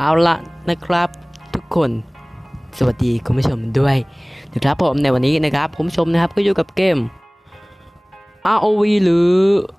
เอาละนะครับทุกคนสวัสดีคุณผู้ชมด้วยนะครับผมในวันนี้นะครับคุณผู้ชมนะครับก็อยู่กับเกม ROV หรือ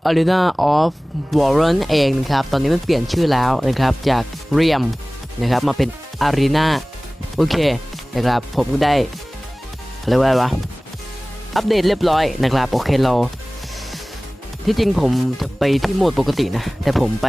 Arena of Warren เองนะครับ ตอนนี้มันเปลี่ยนชื่อแล้วนะครับจาก r e a m นะครับมาเป็น Arena โอเคนะครับผมก็ได้เขาเรียกว่าอะไรวะอัปเดตเรียบร้อยนะครับ โอเคเรา ที่จริงผมจะไปที่โหมดปกตินะ แต่ผมไป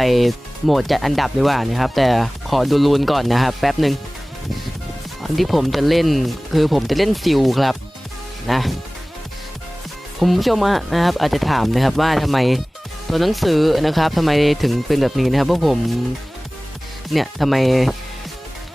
โหมดจัดอันดับดีกว่านะครับ แต่ขอดูรูนก่อนนะครับ แป๊บหนึ่งอันที่ผมจะเล่นคือผมจะเล่นซิลครับนะคุณผู้ชมนะครับ อาจจะถามนะครับว่าทำไมตัวหนังสือนะครับทำไมถึงเป็นแบบนี้นะครับเพราะผมเนี่ยทำไม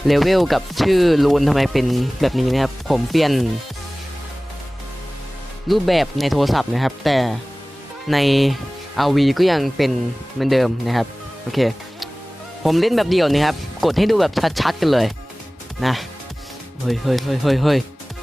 เลเวลกับชื่อรูนทำไมเป็นแบบนี้นะครับ ผมเปลี่ยนรูปแบบในโทรศัพท์นะครับ แต่ ใน RV ก็ยังเป็นเหมือนเดิมนะครับโอเค ผมเล่นแบบเดียวนะครับ กดให้ดูแบบชัดๆกันเลยนะเฮ้ยเฮ้ยเฮ้ยเฮ้ยเฮ้ย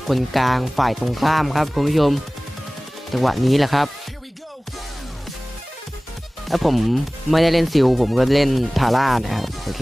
คนกลางฝ่ายตรงข้ามครับคุณผู้ชมจังหวะนี้แหละครับถ้าผมไม่ได้เล่นซิลผมก็เล่นทาร่านะครับโอเค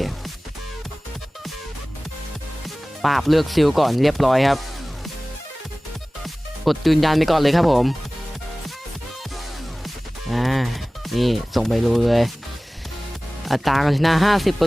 ปราบเลือกซิลก่อนเรียบร้อยครับ กดยืนยันไปก่อนเลยครับผม นี่ส่งไปรู้เลย อัตราการชนะ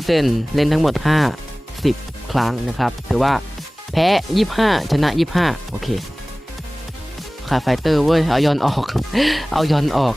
50%เล่นทั้งหมด 50 ครั้งนะครับ ถือว่าแพ้ 25 ชนะ 25 โอเคคาไฟเตอร์เว้ย เอายอนออก เอายอนออก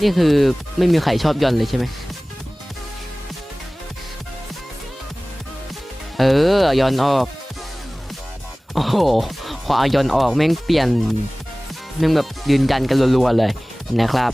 นี่คือไม่มีใครชอบยอนเลยใช่ไหมเออ เอายอนออก โอ้โหพอเอายอนออกแม่งเปลี่ยนแม่งแบบยืนยันกันรัวๆเลยนะครับ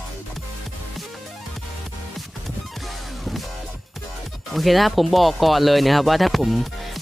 โอเคนะครับผมบอกก่อนเลยนะครับว่าถ้าผม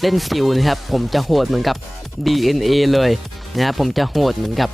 เล่นซิลนะครับผมจะโหดเหมือนกับ DNA เลยนะครับผมจะโหดเหมือนกับ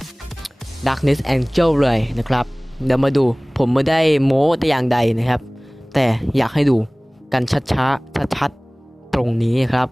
Darkness Angel เลยนะครับ เดี๋ยวมาดูผมไม่ได้โม้แต่อย่างใดนะครับ แต่อยากให้ดูกันชัดๆชัดๆตรงนี้ครับ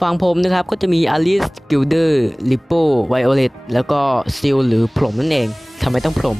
ฝั่งผมนะครับก็จะมี Alice Gilder Lippo Violet แล้วก็ Seal หรือพรหมนั่นเองทำไมต้องพรหม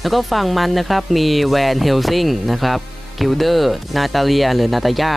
แล้วก็ฝั่งมันนะครับมีแวนเฮลซิงนะครับกิลเดอร์นาตาเลียหรือนาตาย่า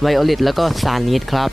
ไวโอลิตแล้วก็ซานิสครับ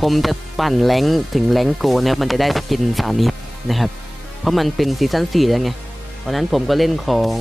ผมจะปั่นแรงถึงแรงโกนะครับมันจะได้สกินซานิสนะครับ เพราะมันเป็นซีซั่น4แล้วไงเพราะนั้นผมก็เล่นของ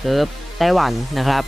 เซิร์ฟไต้หวันนะครับ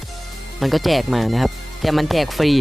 มันก็แจกมานะครับ แต่มันแจกฟรี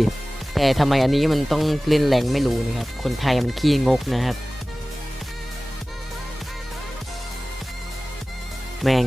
แต่ทำไมอันนี้มันต้องเล่นแรงไม่รู้นะครับ คนไทยมันขี้งกนะครับ แม่ง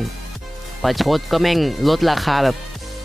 ประชดก็แม่งลดราคาแบบ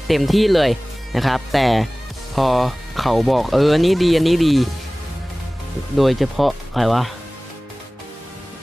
เต็มที่เลยนะครับ แต่พอเขาบอกเอออันนี้ดีอันนี้ดี โดยเฉพาะใครวะ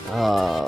เอ่อ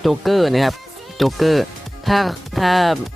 โจ๊กเกอร์นะครับโจ๊กเกอร์ถ้าถ้า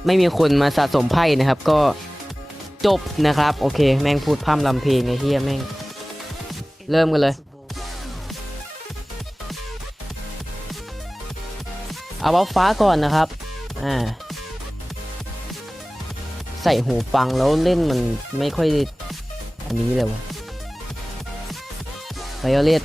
ไม่มีคนมาสะสมไพ่นะครับ ก็จบนะครับ โอเค แม่งพูดพร่ำลำเพลงไอ้เฮียแม่ง เริ่มกันเลย เอาบัฟฟ้าก่อนนะครับ อ่า ใส่หูฟังแล้วเล่นมันไม่ค่อยอันนี้เลยวะไวโอเลต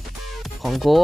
ของกู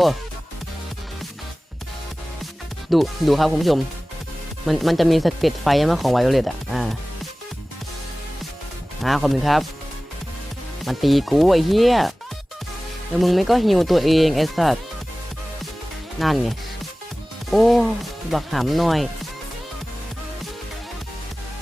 ดูดูครับคุณผู้ชม มันมันจะมีสเก็ตไฟใช่ไหมของไวโอเลตอะ อ่า อ่าขอบคุณครับ มันตีกูไอ้เหี้ยแล้วมึงไม่ก็ฮิวตัวเองไอ้สัตว์นั่นไง โอ้บักหำหน่อย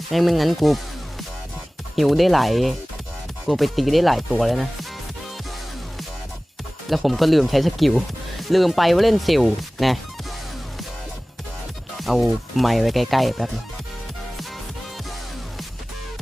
แม่งไม่งั้นกูหิวได้หลายกูไปตีได้หลายตัวแล้วนะ แล้วผมก็ลืมใช้สกิล ลืมไปว่าเล่นซิลนะ เอาไม้ไว้ใกล้ๆแป๊บนึง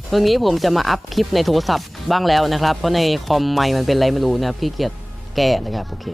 ตรงนี้ผมจะมาอัพคลิปในโทรศัพท์บ้างแล้วนะครับ เพราะในคอมไมค์มันเป็นไรไม่รู้นะครับขี้เกียจแก้นะครับ โอเค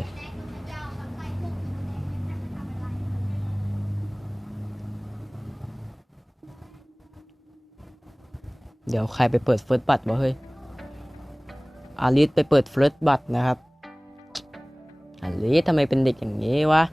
เดี๋ยวใครไปเปิดเฟิร์สบัตรวะเฮ้ย อาลิสไปเปิดเฟิร์สบัตรนะครับ อาลิสทำไมเป็นเด็กอย่างนี้วะ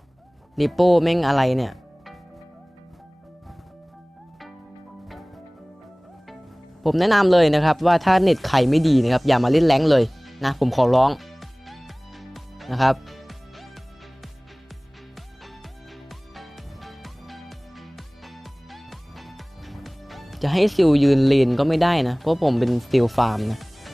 ริโป้แม่งอะไรเนี่ย ผมแนะนำเลยนะครับว่าถ้าเน็ตใครไม่ดีนะครับ อย่ามาเล่นแรงเลยนะ ผมขอร้องนะครับ จะให้ซิลยืนเลนก็ไม่ได้นะ เพราะผมเป็นซิลฟาร์มนะ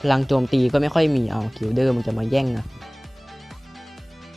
พลังโจมตีก็ไม่ค่อยมีเอาคิวเดอร์มันจะมาแย่งนะ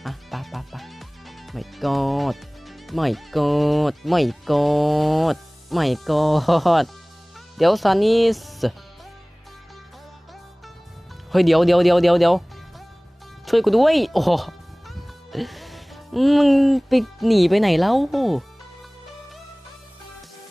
อะปะปะปะไม่กอดไม่กอดไม่กอดไม่กอดเดี๋ยวซานิสเฮ้ยเดี๋ยวเดี๋ยวเดี๋ยวเดี๋ยวเดี๋ยวช่วยกูด้วย โอ้ มึงไปหนีไปไหนแล้ว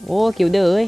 โอ้คิวเดอร์เอ้ย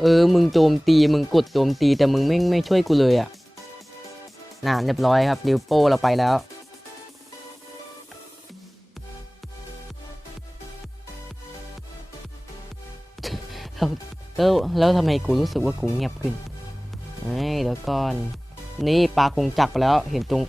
เออ มึงโจมตี มึงกดโจมตี แต่มึงไม่ไม่ช่วยกูเลยอะ่ะน่าเรียบร้อยครับริวโป้เราไปแล้ว แล้วแล้วทำไมกูรู้สึกว่ากูเงียบขึ้นเอ้ยเดี๋ยวก่อน นี่ปลากงจักไปแล้วเห็นตรง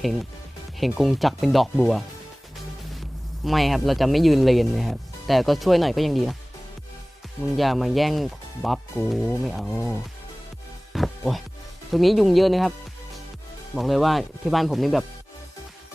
เห็นเห็นกงจักเป็นดอกบัว ไม่ครับเราจะไม่ยืนเลนนะครับ แต่ก็ช่วยหน่อยก็ยังดีนะมึงอย่ามาแย่งบัฟกูไม่เอาโอ้ยช่วงนี้ยุงเยอะนะครับ บอกเลยว่าที่บ้านผมนี่แบบ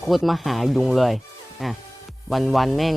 โคตรมาหายุงเลยอะวันวันแม่ง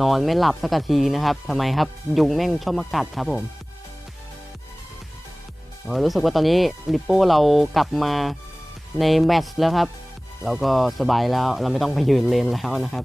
นอนไม่หลับสักทีนะครับทำไมครับ ยุงแม่งชอบมากัดครับผม อรู้สึกว่าตอนนี้ลิปโป้เรากลับมาในแมตช์แล้วครับ เราก็สบายแล้วเราไม่ต้องไปยืนเลนแล้วนะครับ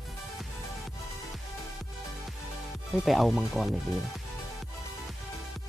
ไม่ไปเอามังกรเลยดี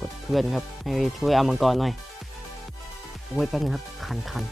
กดเพื่อนครับ ให้ช่วยเอามังกรหน่อยโอ้ยแป๊บนึงครับ คันคัน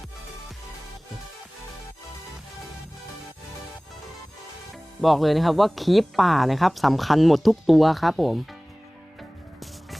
บอกเลยนะครับว่าคีปป่านะครับสำคัญหมดทุกตัวครับผม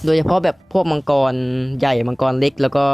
โดยเฉพาะแบบพวกมังกรใหญ่มังกรเล็ก แล้วก็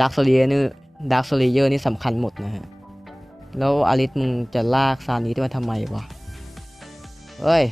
ดักโซเลียนี่ดักโซเลียนี่สำคัญหมดนะฮะ แล้วอลิสมึงจะลากซานี้มาทำไมวะ เฮ้ย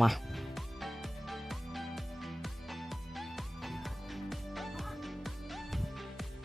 มา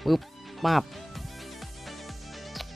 ปึ๊บ มาบ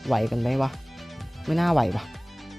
ไหวกันไหมวะ ไม่น่าไหววะ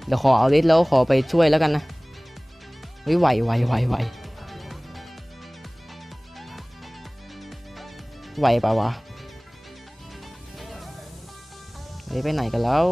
เดี๋ยวขอเอาลิสแล้วขอไปช่วยแล้วกันนะเฮ้ยไหวไหวไหวไหวไหวปะวะเฮ้ยไปไหนกันแล้ว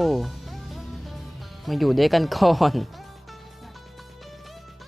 มาอยู่ด้วยกันก่อน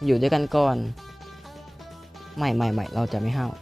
อยู่ด้วยกันก่อน ไม่ไม่ไม่เราจะไม่ห้าว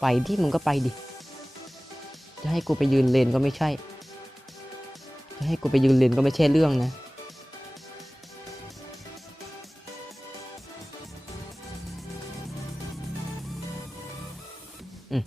ไปที่มึงก็ไปดิ จะให้กูไปยืนเลนก็ไม่ใช่ ให้กูไปยืนเลนก็ไม่ใช่เรื่องนะ อืม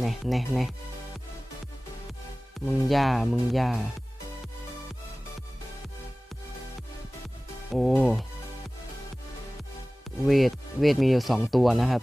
แน่แน่แน่มึงย่า มึงย่า โอ้ เวท เวทมีอยู่สองตัวนะครับ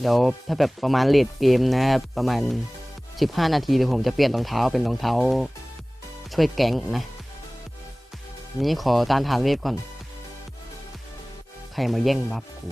เดี๋ยวถ้าแบบประมาณเลดเกมนะครับ ประมาณ 15 นาทีเดี๋ยวผมจะเปลี่ยนรองเท้าเป็นรองเท้า ช่วยแก๊งนะ นี้ขอตานทานเวฟก่อน ใครมาแย่งบัฟกู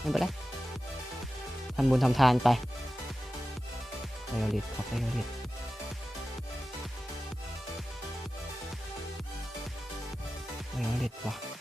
ไม่เป็นไรทำบุญทำทานไปไวโอเลตครับไวโอเลตไวโอเลตว่ะ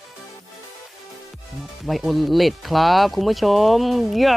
ไวโอเลตครับ คุณผู้ชมเย้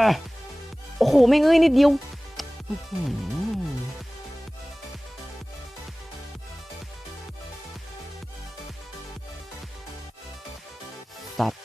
โอ้โห ไม่เอ้ยนิดเดียวอื้อหือสัตว์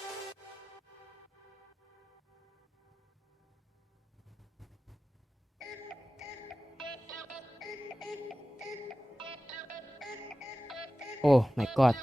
โอ้ my god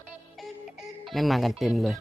แม่งมากันเต็มเลย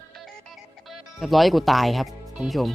เรียบร้อยกูตายครับคุณผู้ชม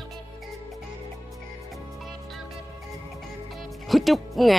ฮึจุ๊บไง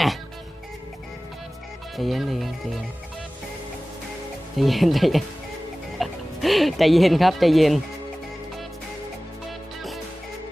ใจเย็นใจเย็นใจเย็นใจเย็นใจเย็นใจเย็นครับใจเย็น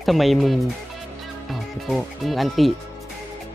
ทำไมมึงอ้าวพี่โป้มึงอันติ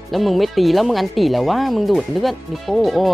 แล้วมึงไม่ตีแล้วมึงอันติแล้วว่ามึงดูดเลือดพี่โป้โอ้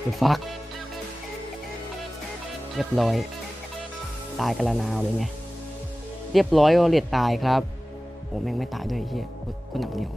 เดฟักเรียบร้อย ตายกันละนาวเลยไง เรียบร้อยก็เรียดตายครับโอ้แม่งไม่ตายด้วยไอ้เฮียโคตรโคหนักเหนียว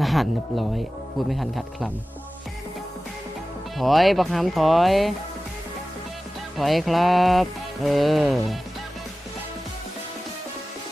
นานเรียบร้อย พูดไม่ทันขัดคำถอยประคำถอย ถอยครับ เออ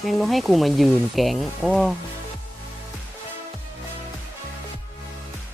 แม่งต้องให้กูมายืนแก๊งโอ้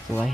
สวย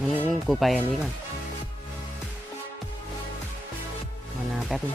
งั้นกูไปอันนี้ก่อน แป๊บนึง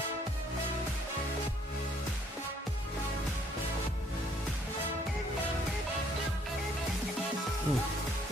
อืม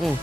อืม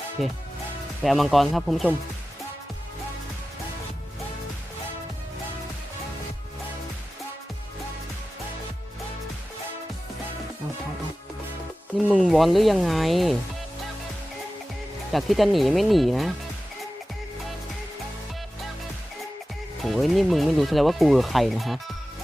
โอเคไปเอามังกรครับคุณผู้ชมนี่มึงวอนหรือยังไง จากที่จะหนีไม่หนีนะโอ้ยนี่มึงไม่รู้ซะแล้วว่ากูคือใครนะฮะ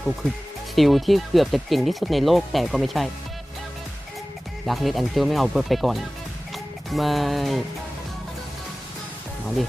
กูคือซิลที่เกือบจะเก่งที่สุดในโลกแต่ก็ไม่ใช่ดักนิดแอนเจลไม่เอาเพื่อไปก่อน ไม่ มาดิ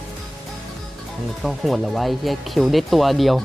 มันก็โหดแล้ววะไอ้เหี้ยคิวได้ตัวเดียว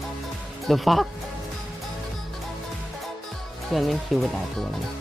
The fuck เพื่อนแม่งคิวไปหลายตัวแล้วนะ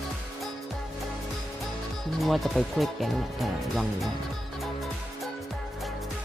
ว่าจะไปช่วยแก๊งเนี่ยแต่ยังไม่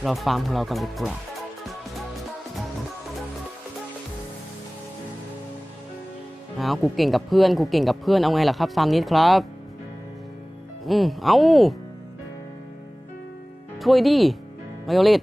เราฟาร์มของเรากันดีกว่าเอากูเก่งกับเพื่อนกูเก่งกับเพื่อนเอาไงล่ะครับซามนิดครับ อืมเอาช่วยดิไมโอเลต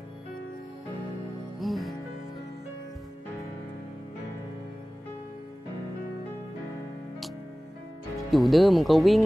อยู่เด้อมึงก็วิ่ง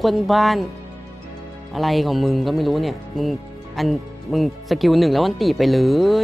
พ่นบ้าน อะไรของมึงก็ไม่รู้เนี่ย มึงอัน มึงสกิลหนึ่งแล้ววันตีไปเล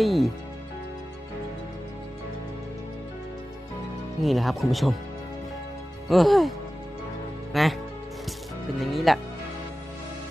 ย นี่แหละครับคุณผู้ชม เอ้ยนะ เป็นอย่างนี้แหละ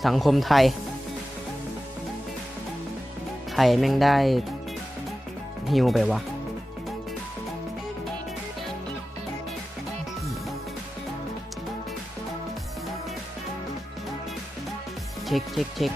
สังคมไทย ใครแม่งได้ฮิวไปวะเช็คเช็คเช็ค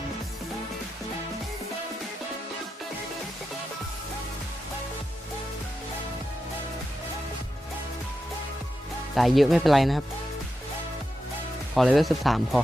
จ่ายเยอะไม่เป็นไรนะครับพอเลเวลสิบสามพอ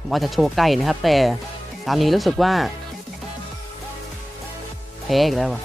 ผมอาจจะโชว์ใกล้นะครับ แต่ตอนนี้รู้สึกว่า แพ้อีกแล้วว่ะ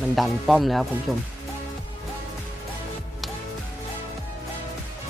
มันดันป้อมแล้วครับคุณผู้ชม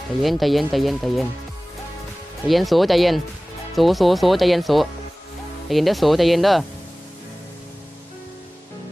ใจเย็นใจเย็นใจเย็นใจเย็น ใจเย็นสูใจเย็น สูสูสูใจเย็นสูใจเย็นเด้อสูใจเย็นเด้อ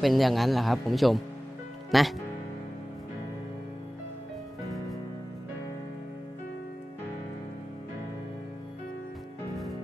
เป็นอย่างนั้นแหละครับคุณผู้ชมนะ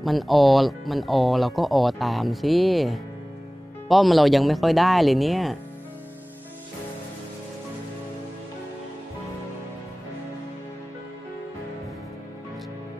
มันออ มันออเราก็ออตามสิ ป้อมเรายังไม่ค่อยได้เลยเนี่ย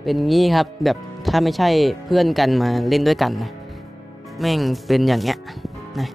เป็นงี้ครับแบบถ้าไม่ใช่เพื่อนกันมาเล่นด้วยกันนะแม่งเป็นอย่างเงี้ยนะ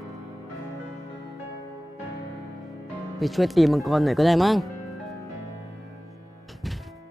ไปช่วยตีมังกรหน่อยก็ได้มั้ง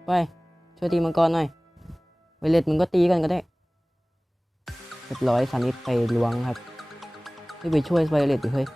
ไปช่วยตีมังกรหน่อยไวเลตมึงก็ตีกันก็ได้เรียบร้อยซานิสไปล้วงครับไม่ไปช่วยไวเลตดิเฮ้ย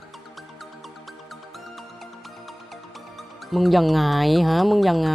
มึงยังไงฮะ มึงยังไง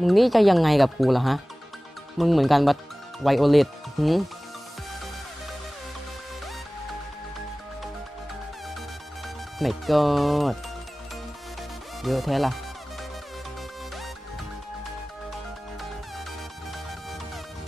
มึงนี่จะยังไงกับกูล่ะฮะ มึงเหมือนกันบัดไวโอเลตหืมไม่กอดเยอะแท้ล่ะ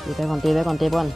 ตีไปก่อนตีไปก่อนตีไปก่อน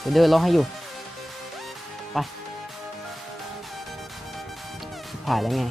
เดี๋ยวเดินรอให้อยู่ ไปผ่านแล้วไง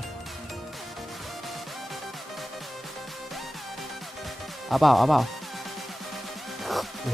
เอาเปล่า เอาเปล่า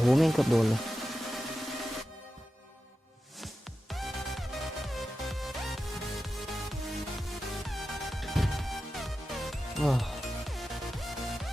หแม่งเกือบโดนเลย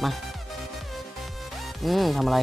มา อืมทำอะไร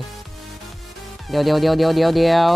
เดี๋ยวเดี๋ยวเดี๋ยวเดี๋ยวเดี๋ยวเดี๋ยว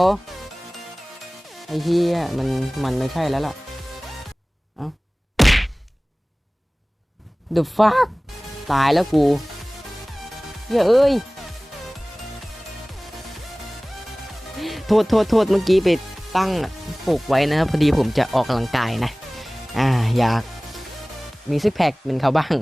ไอ้เหี้ยมันมันไม่ใช่แล้วล่ะ เอ้า The fuck ตายแล้วกูเหี้ยเอ้ย โทษโทษโทษเมื่อกี้ไปตั้งปลูกไว้นะครับพอดีผมจะออกกำลังกายนะ อ่าอยากมีซิกแพคเป็นเขาบ้าง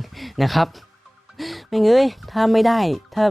นะครับ ไม่เงยถ้าไม่ได้ถ้า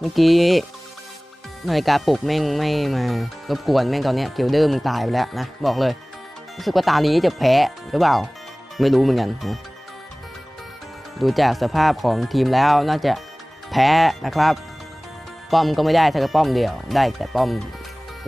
เมื่อกี้นาฬิกาปลุกแม่งไม่มารบกวนแม่งตอนเนี้ยเกลเดอร์มึงตายไปแล้วนะ บอกเลย รู้สึกว่าตานี้จะแพ้หรือเปล่า ไม่รู้เหมือนกันนะดูจากสภาพของทีมแล้วน่าจะแพ้นะครับ ป้อมก็ไม่ได้ถ้าก็ป้อมเดียว ได้แต่ป้อม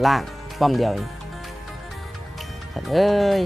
ล่างป้อมเดียวเองสัตว์เอ้ย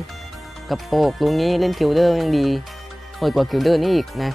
กระโปกลุงนี้เล่นกิลเดอร์ยังดีโหดกว่ากิลเดอร์นี่อีกนะ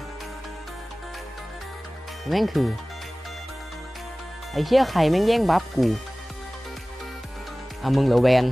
แม่งคือ ไอ้เชี่ยใครแม่งแย่งบัฟกูเอามึงเหรอแวน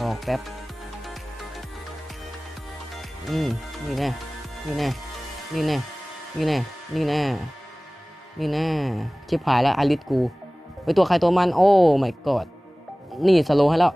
ออกแป๊บ อืม นี่แน่ นี่แน่นี่แน่นี่แน่นี่แน่นี่แน่ชิบหายแล้วอาริสกูไปตัวใครตัวมันโอ้ my god นี่สโลให้แล้ว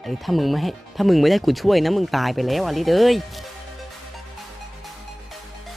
ไอ้ถ้ามึงไม่ให้ถ้ามึงไม่ได้กูช่วยนะมึงตายไปแล้วอาริสเอ้ย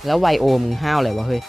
แล้วไวโอมึงห้าวอะไรวะเฮ้ย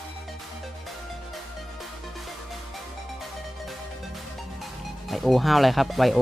ไวโอห้าวอะไรครับไวโอ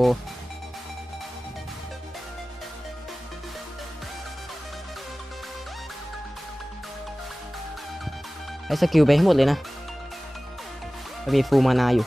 ช้สกิลไปให้หมดเลยนะมันมีฟูมานาอยู่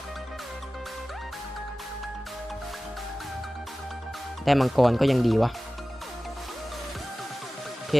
ได้มังกรก็ยังดีวะ โอเค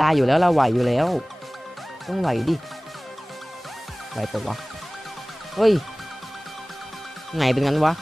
ตายอยู่แล้วเราไหวอยู่แล้ว ต้องไหวดิ ไหวปะวะ เฮ้ย ไงเป็นงั้นวะ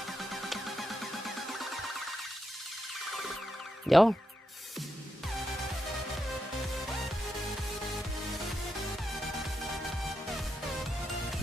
เดี๋ยว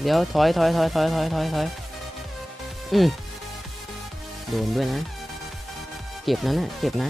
เดี๋ยวถอยถอยถอยถอยถอยถอยถอยอืมโดนด้วยนะ เก็บนะน่ะเก็บนะ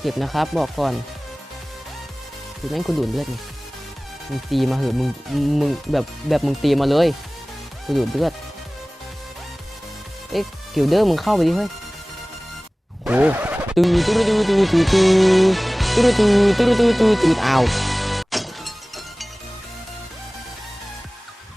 เก็บนะครับ บอกก่อนคือแม่งคุณดูดเลือดไงมึงตีมาเหอะมึงมึงแบบแบบมึงตีมาเลยกูดูดเลือดเอ๊ะกิลเดอร์มึงเข้าไปดิเฮ้ยโอ้ตูตูตูตูตูตูตูตูตูตูตูตูตูอ้าว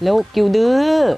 แล้วกิลเดอร์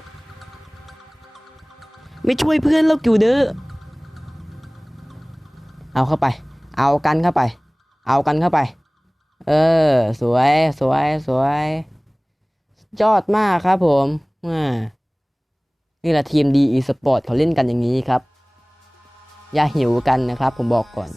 ไม่ช่วยเพื่อนแล้วกิลเดอร์เอาเข้าไป เอากันเข้าไป เอากันเข้าไป เออ สวยสวยสวยยอดมากครับผมนี่แหละทีมดีอีสปอร์ตเขาเล่นกันอย่างนี้ครับ อย่าหิวกันนะครับ ผมบอกก่อน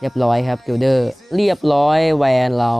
เรียบร้อยครับกิลเดอร์ เรียบร้อยแวนเรา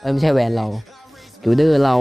เอ้ยไม่ใช่แวนเรากิลเดอร์เรา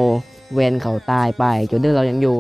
แวนเขาตายไปกิลเดอร์เรายังอยู่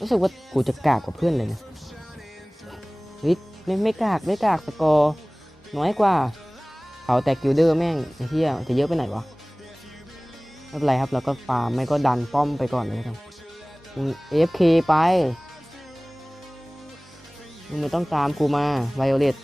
รู้สึกว่ากูจะกากกว่าเพื่อนเลยนะเฮ้ยไม่ไม่กากไม่กากสกอร์น้อยกว่า เขาแต่กิลเดอร์แม่งไอ้เหี้ยจะเยอะไปไหนวะไม่เป็นไรครับเราก็ฟาร์มไม่ก็ดันป้อมไปก่อนเลยครับมึง AFK ไปมึงไม่ต้องตามกูมาไวโอเลต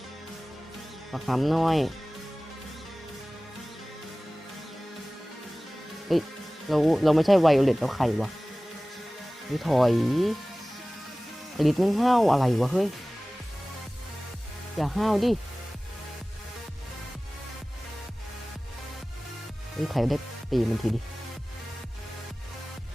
ปักหำน้อย เราเราไม่ใช่ไวโอเลตแล้วใครวะนี่ถอยอลิตม่งห้าวอะไรวะเฮ้ย อย่าห้าวดิเฮ้ยใครได้ตีมันทีดิ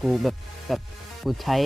กูแบบแบบกูใช้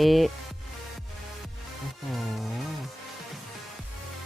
โอ้โห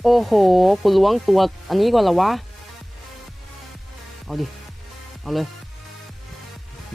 โอ้โหกูล้วงตัวอันนี้ก่อนละวะ เอาดิ เอาเลย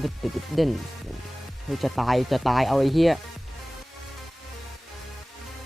ด็ดเด็ดเด่นเฮ้ยจะตายจะตายเอาไอ้เหี้ย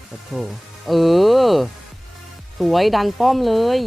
ขอโทษเออ สวยดันป้อมเลย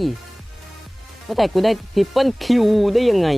ว่าแต่กูได้ทริปเปิลคิวได้ยังไง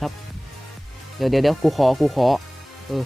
ครับ เดี๋ยวเดี๋ยวเดี๋ยวกูขอกูขอ เออ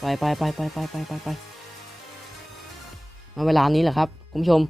ไปไปไปไปไปไปไปไปมาเวลานี้แหละครับ คุณผู้ชม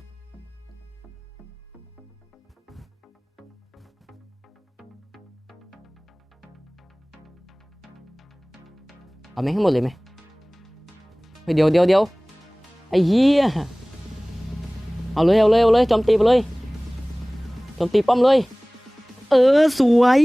เอาแม่งให้หมดเลยไหมเฮ้ยเดี๋ยวเดี๋ยวเดี๋ยวไอ้เหี้ยเอาเลยเอาเลยเอาเลยโจมตีไปเลยโจมตีป้อมเลย เออสวย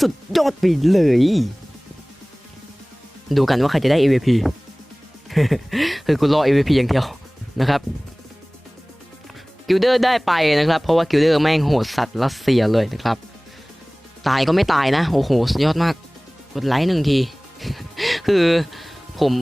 สุดยอดไปเลย ดูกันว่าใครจะได้ MVP คือกูรอ MVP อย่างเดียวนะครับกิลเดอร์ได้ไปนะครับ เพราะว่ากิลเดอร์แม่งโหดสัตว์รัสเซียเลยนะครับ ตายก็ไม่ตายนะ โอ้โห สุดยอดมาก กดไลค์หนึ่งที คือผม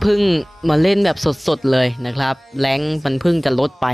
เพิ่งมาเล่นแบบสดๆเลยนะครับ แรงมันเพิ่งจะลดไป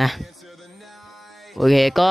นะ โอเคก็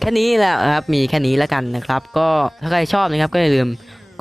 แค่นี้แหละครับ มีแค่นี้แล้วกันนะครับ ก็ถ้าใครชอบนะครับ ก็อย่าลืม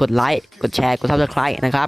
กดไลค์ กดแชร์ กด subscribe นะครับ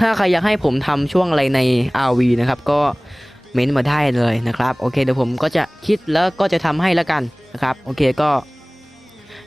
ถ้าใครอยากให้ผมทำช่วงอะไรใน RV นะครับ ก็เม้นมาได้เลยนะครับ โอเคเดี๋ยวผมก็จะคิดแล้วก็จะทำให้แล้วกันนะครับ โอเคก็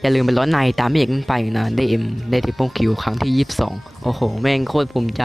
อย่าลืมเป็นร้อนในตามเอกมันไปนะได้เอ็มได้ทิปเปิลคิวครั้งที่ 22 โอ้โห แม่งโคตรภูมิใจ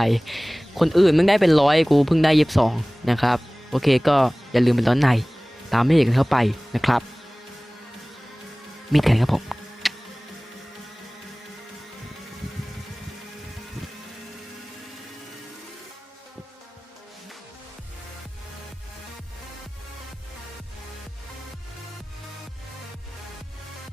คนอื่นมึงได้เป็นร้อยกูเพิ่งได้ 22 นะครับ โอเคก็อย่าลืมเป็นร้อนในตามพี่เอกเข้าไปนะครับ มิดกันครับผม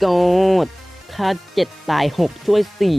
ไม่กอดค่าเจ็ดตายหกช่วยสี่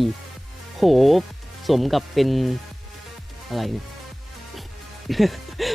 โห สมกับเป็นอะไรเนี่ย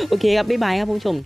โอเคครับ บ๊ายบายครับผู้ชม